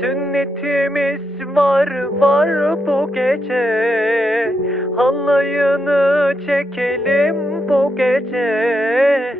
Sünnetimiz var var bu gece. Halayını çekelim bu gece.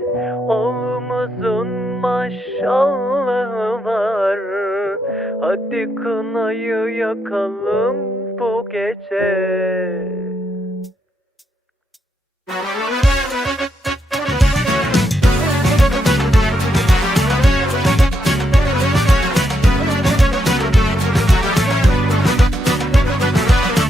Oğlumuzun maşallahı var. Hadi kınayı yakalım bu gece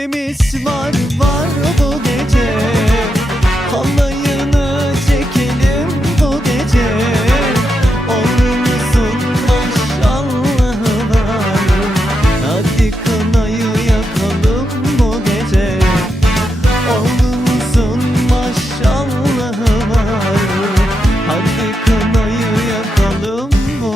Neyimiz var.